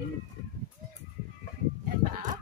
and back.